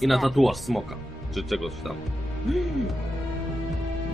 I na tatuaż smoka. Czy czegoś tam.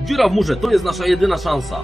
Dziura w murze, to jest nasza jedyna szansa.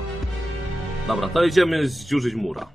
Dobra, to idziemy zdziurzyć mura.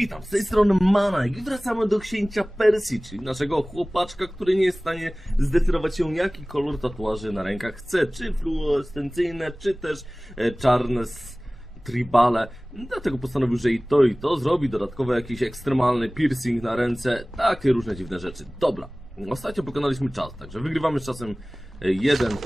Witam, z tej strony Manek i wracamy do księcia Persji, czyli naszego chłopaczka, który nie jest w stanie zdecydować się jaki kolor tatuaży na rękach chce, czy fluorescencyjne, czy też e, czarne z tribale. Dlatego postanowił, że i to i to zrobi, dodatkowo jakiś ekstremalny piercing na ręce, takie różne dziwne rzeczy. Dobra, ostatnio pokonaliśmy czas, także wygrywamy z czasem 1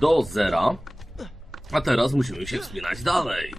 do 0, a teraz musimy się wspinać dalej.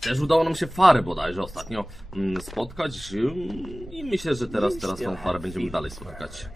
Też udało nam się farę bodajże ostatnio mm, spotkać mm, i myślę, że teraz, teraz tą farę będziemy dalej spotykać.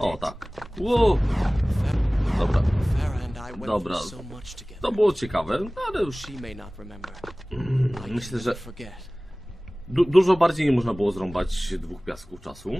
O tak. Wow. Dobra, Dobra. to było ciekawe, ale już. I myślę, że du dużo bardziej nie można było zrąbać dwóch piasków czasu.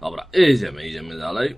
Dobra, idziemy, idziemy dalej.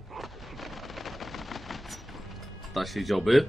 Ta się dzioby.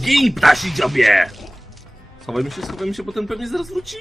Gin, ptasi dziobie! Schowajmy się, schowajmy się, bo ten pewnie zaraz wróci.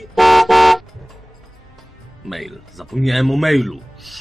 Mail. Zapomniałem o mailu.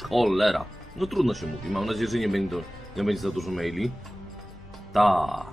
Cholera. No trudno się mówi. Mam nadzieję, że nie będzie, nie będzie za dużo maili. Ta.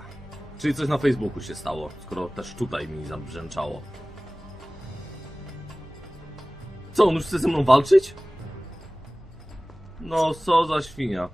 Czyli coś na Facebooku się stało, skoro też tutaj mi zabrzęczało. Co, on już chce ze mną walczyć? No, co za świnia.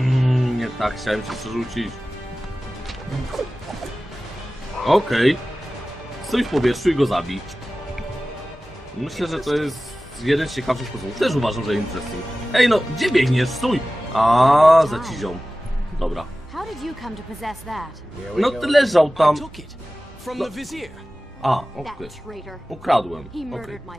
Mm, nie tak, chciałem się przerzucić. Okej. Stój w powietrzu i go zabij. Myślę, że to jest jeden z ciekawszych sposobów. Też uważam, że interesting. Ej no, gdzie biegniesz? Stój! A, za cizią. Dobra. No ty leżał tam. Vizier. A, okej. traitor. Ukradłem. He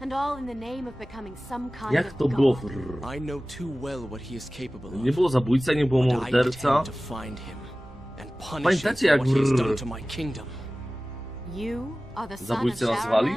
And all in the name of becoming some kind Jak of to było w god. I know too well what he is capable of. Nie było zabójca, nie było but I morderca. intend to find him and punish him Pamiętacie, for jak what he has w- done to my kingdom. You are the son of Zabójcę nazwali?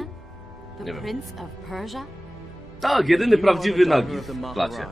The Nie wiem. prince of Persia? Tak, jedyny prawdziwy nagi of w klasie.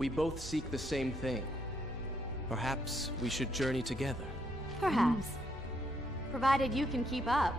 We both seek the same thing. Perhaps we should journey together. Perhaps. Provided you can keep up.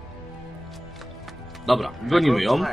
Dobra, gonimy ją.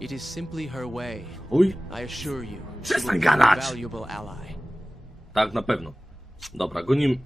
It is simply her way. Uj, I assure you. Przestań gadać! valuable ally. tak, na pewno. Dobra, gonimy.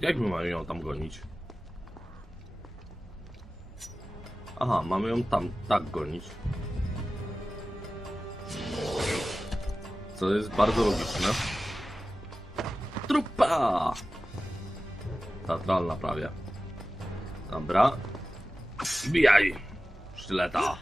Jak my mamy ją tam gonić? Aha, mamy ją tam, tak gonić. Co jest bardzo logiczne. Trupa! Teatralna prawie. Dobra. Bijaj! Sztyleta.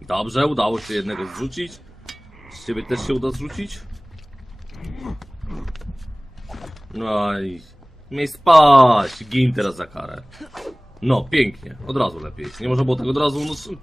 Dobrze, udało się jednego zrzucić. Z ciebie też się uda zrzucić? No i... Miej spać! Gin teraz za karę. No, pięknie. Od razu lepiej. Nie można było tego od razu...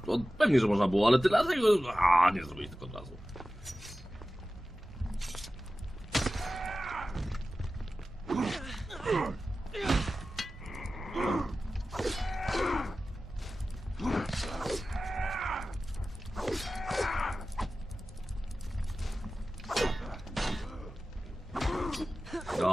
No, pewnie, że można było, ale ty dlaczego... A, nie zrobić tego od razu.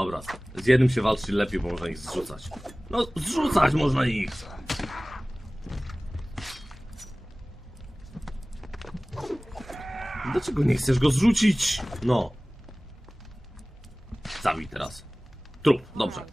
Dobra, z jednym się walczy lepiej, bo można ich zrzucać. No, zrzucać można ich! Dlaczego nie chcesz go zrzucić? No. Zabij teraz. Trup, dobrze.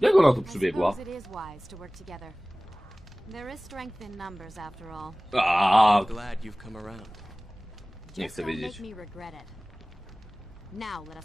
Jak ona tu przybiegła? suppose it is wise to work together. There is strength in numbers after all. A, Glad you've come around. nie chcę wiedzieć. make me regret it. Now let us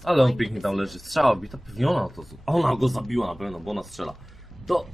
Ale on pięknie tam leży. Strzała bita, pewnie ona to... Ona go zabiła na pewno, bo ona strzela. To...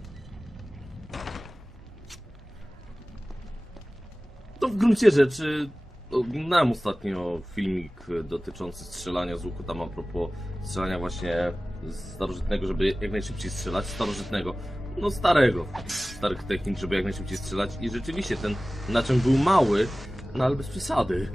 To w gruncie rzeczy oglądałem ostatnio filmik dotyczący strzelania z łuku, tam a propos strzelania właśnie starożytnego, żeby jak najszybciej strzelać, starożytnego, no starego, starych technik, żeby jak najszybciej strzelać i rzeczywiście ten naczyn był mały, no ale bez przesady.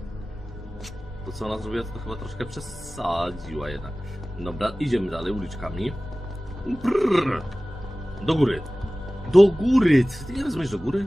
To co ona zrobiła, to chyba troszkę przesadziła jednak. Dobra, idziemy dalej uliczkami. Brrr. Do góry. Do góry! Ty nie rozumiesz do góry?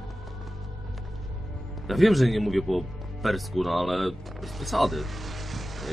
Ja wiem, że nie mówię po persku, no ale bez przesady.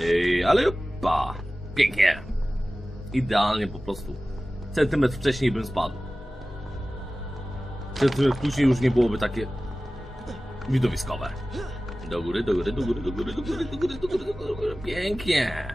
Ej, ale opa! Pięknie! Idealnie po prostu. Centymetr wcześniej bym spadł. Centymetr później już nie byłoby takie widowiskowe. Do góry, do góry, do góry, do góry, do góry, do góry, do góry, do góry, do góry. Pięknie!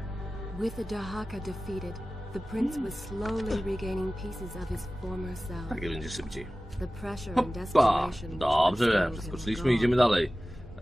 With the Dahaka defeated, the prince was slowly regaining pieces of his former self. Takie będzie szybciej. The pressure and desperation Dobrze, przeskoczyliśmy, idziemy dalej.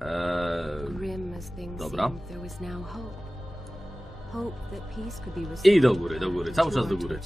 Eee, Dobra. I do góry, do góry, cały czas do góry.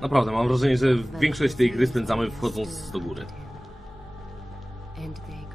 naprawdę, mam wrażenie, że większość tej gry spędzamy wchodząc do góry.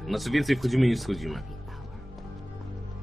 Znaczy więcej wchodzimy niż schodzimy.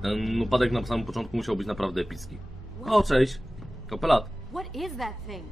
Ten upadek na samym początku musiał być naprawdę epicki. O, cześć! Kopelat. What is that thing?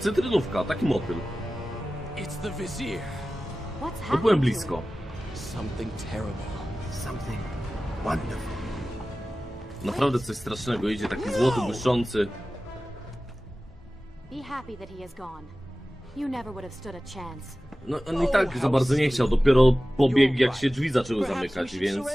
Cytrynówka, taki motyl. It's the Vizier. What's To happening? byłem to blisko. him? Something terrible. Something wonderful. Naprawdę coś strasznego, idzie taki złoty, błyszczący. Be happy that he is gone. You never would have stood a chance. No on i tak za bardzo nie chciał, dopiero pobiegł jak się drzwi zaczęły zamykać, więc...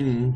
Mm.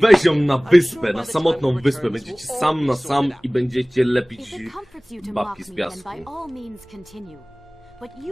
Weź ją na wyspę, na samotną wyspę. Będziecie sam na sam i będziecie lepić babki z piasku.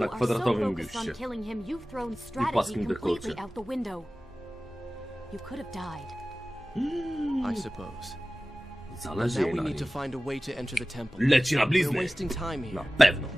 Na kwadratowym biuście. I płaskim dekolcie. Mm. Zależy jej na niej. Leci na blizny. Na pewno.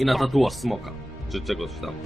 I na tatuaż smoka. Czy czegoś tam.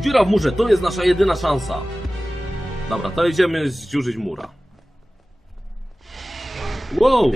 Dziura w murze, to jest nasza jedyna szansa. Dobra, to idziemy zdziurzyć mura. Wow!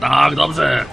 Tak, dobrze!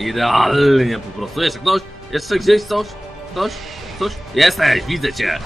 Idealnie po prostu. Jeszcze ktoś? Jeszcze gdzieś coś? Ktoś? Coś? Jesteś, widzę cię!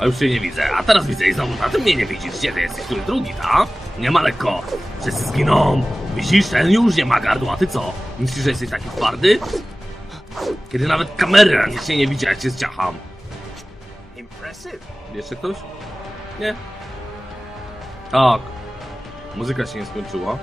A już cię nie widzę, a teraz widzę i znowu, a ty mnie nie widzisz. Gdzie ty jesteś? Który drugi, ta? Nie ma lekko. Wszyscy zginą. Widzisz, ten już nie ma gardła, a ty co? Myślisz, że jesteś taki twardy? Kiedy nawet kamera nic się nie widzi, jak cię zciacham. Impressive. Jeszcze ktoś? Nie. Tak. Muzyka się nie skończyła.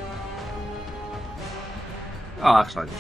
Ach, szanie.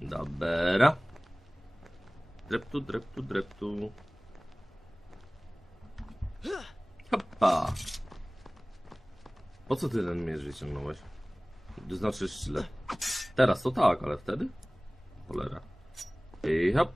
Dobra. Dreptu, dreptu, dreptu. Hoppa. Po co ty ten miecz wyciągnąłeś? To znaczy sztylet. Teraz to tak, ale wtedy? Cholera. I hop.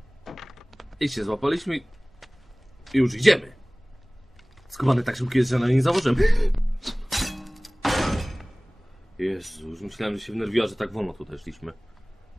I się złapaliśmy. i- już idziemy. Skubany tak szybko jest, że na nie założyłem. Jezu, już myślałem, że się wnerwiła, że tak wolno tutaj szliśmy.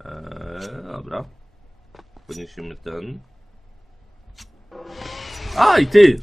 Eee, dobra. Podniesiemy ten. Aj, ty!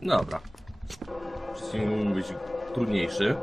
Dobra. Mógł być trudniejszy.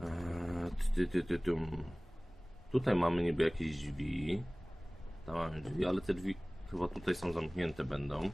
Eee, ty, ty, ty. Tutaj mamy niby jakieś drzwi. Tam mamy drzwi, ale te drzwi chyba tutaj są zamknięte będą.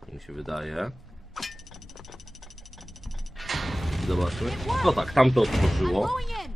Tak mi się wydaje. Zobaczmy. No tak, tam to otworzyło. In!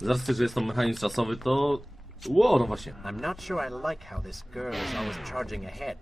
Zaraz że jest to mechanizm czasowy, to... Ło, no właśnie. I'm not sure I like how this girl is always charging ahead.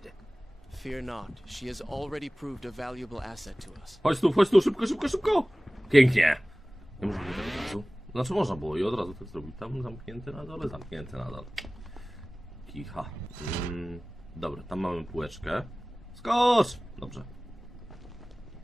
Fear not. She has already proved a valuable asset to us. Chodź tu, chodź tu, szybko, szybko, szybko! Pięknie! Nie można było od razu. Znaczy można było i od razu tak zrobić. Tam zamknięte na dole, zamknięte nadal. Kicha. Mm, dobra, tam mamy półeczkę. Skocz! Dobrze.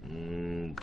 Mm,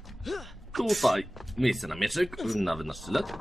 Tutaj. Miejsce na mieczyk, nawet na sztylet.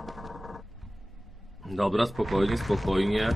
Dobra, spokojnie, spokojnie.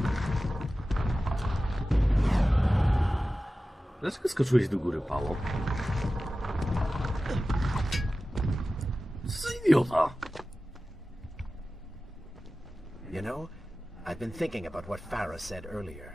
Dlaczego skoczyłeś do góry, Pało? Co za idiota? You know, I've been thinking about what Farah said earlier.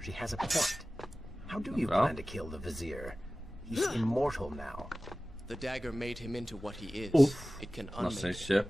She has a point. How do you plan to kill the Vizier? He's immortal now. The dagger made him into what he is. Uff, It can na unmake him. szczęście.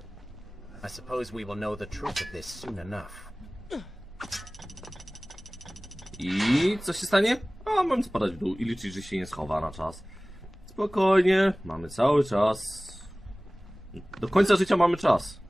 I suppose we will know the truth of this soon enough. I co się stanie? A, mam spadać w dół i liczyć, że się nie schowa na czas. Spokojnie, mamy cały czas. Do końca życia mamy czas.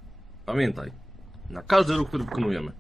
Pamiętaj. Na każdy ruch, który wykonujemy.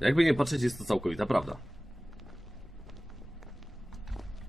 Jakby nie patrzeć, jest to całkowita prawda.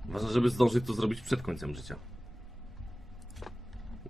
Ważne, żeby zdążyć to zrobić przed końcem życia.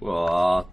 What?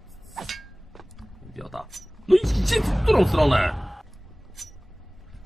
Idiota. No i w którą stronę?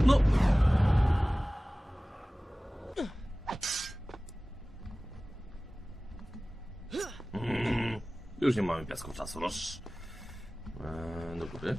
No. Mm, Już nie mamy piasku czasu, roż. Eee, do góry.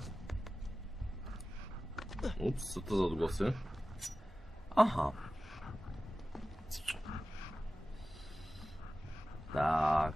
Ups, co to za odgłosy? Aha. Tak.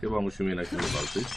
Chyba musimy jednak z nim walczyć.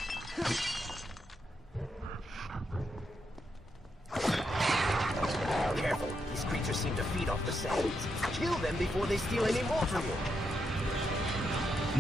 Careful, these creatures seem to feed off the sands. Kill them before they steal any more from you.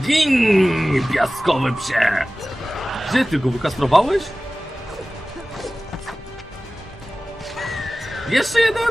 Gin, piaskowy psie! Gdzie ty go wykastrowałeś? Jeszcze jeden?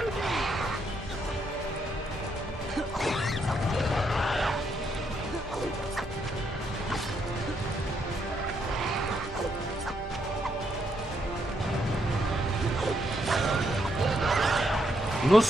Noż...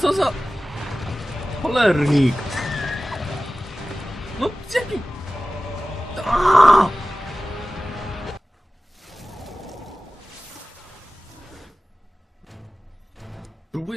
Co za... Cholernik!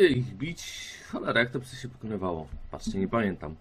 Próbuję ich bić. Cholera, jak to psy się pokonywało? Patrzcie, nie pamiętam.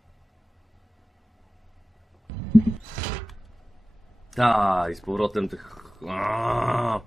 Tak, i z powrotem tych... Aaaa!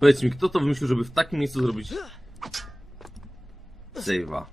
Powiedz mi, kto to wymyślił, żeby w takim miejscu zrobić... Save'a?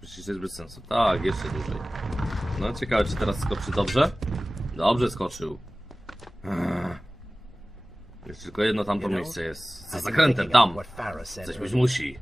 Przecież to jest bez sensu. Tak, jeszcze dłużej. No, ciekawe, czy teraz skoczy dobrze? Dobrze skoczył. Jest tylko jedno tamto miejsce jest. Za zakrętem, tam. Coś być musi.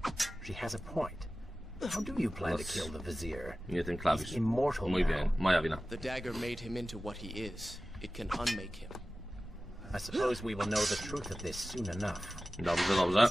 How do you plan to kill the Vizier? Nie ten klawisz. Mój wina. Moja wina. The dagger made him into what he is. It can unmake him. I suppose we will know the truth of this soon enough. Dobrze, dobrze.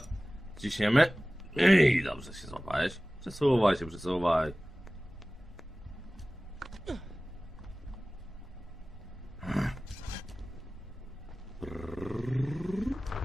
Ciśniemy. I dobrze się złapałeś. Przesuwaj się, przesuwaj.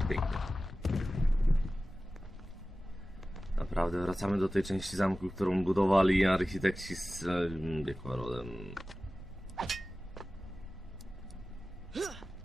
Pięknie. Naprawdę wracamy do tej części zamku, którą budowali architekci z wieku.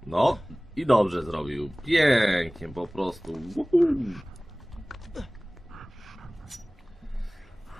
No, i dobrze zrobił. Pięknie, po prostu.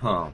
Ha.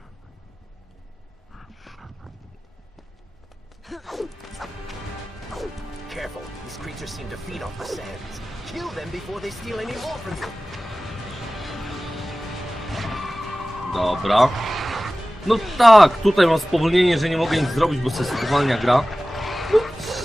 Careful, these creatures seem to feed off the sands. Kill them before they steal any more from you. Dobra. No tak, tutaj mam spowolnienie, że nie mogę nic zrobić, bo se spowalnia gra. No,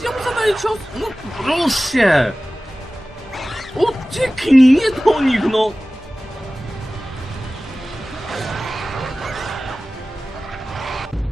ja zadaję cios. No, się! Ucieknij, nie do nich, no!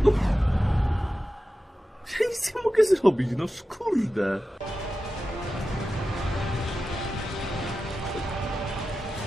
No. Ja nic nie mogę zrobić, no kurde.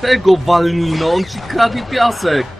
Tego walnij, no, on ci kradnie piasek.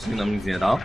Raczej nam nic nie da.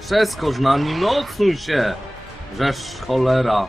Przeskocz na nim, no odsuń się! Żeż cholera.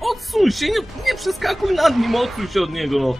Odsuń się, nie, nie przeskakuj nad nim, odsuń się od niego, no.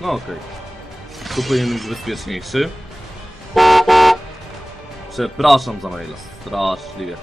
No okej. Tu powinien być bezpieczniejszy. Przepraszam za maila, straszliwie.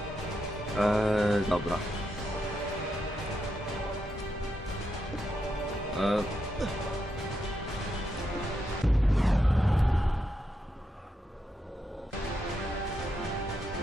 Eee, dobra. Eee.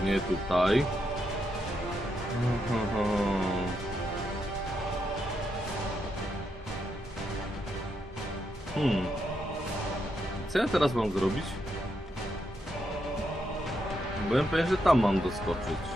Nie tutaj. Hmm. Co ja teraz mam zrobić? Byłem pewien, że tam mam doskoczyć.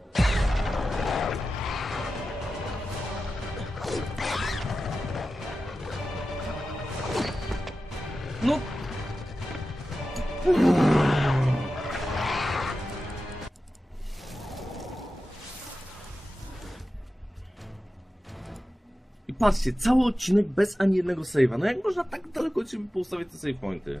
Patrzcie, cały odcinek bez ani jednego save'a. No jak można tak daleko od siebie poustawiać te save pointy?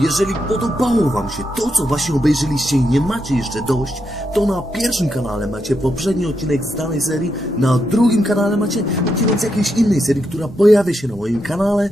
Jeżeli podobało Wam się to, co właśnie obejrzeliście i nie macie jeszcze dość, to na pierwszym kanale macie poprzedni odcinek z danej serii, na drugim kanale macie odcinek z jakiejś innej serii, która pojawia się na moim kanale.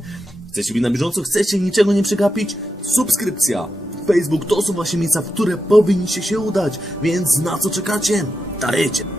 Chcecie być na bieżąco, chcecie niczego nie przegapić? Subskrypcja! Facebook to są właśnie miejsca, w które powinniście się udać, więc na co czekacie? Dajecie!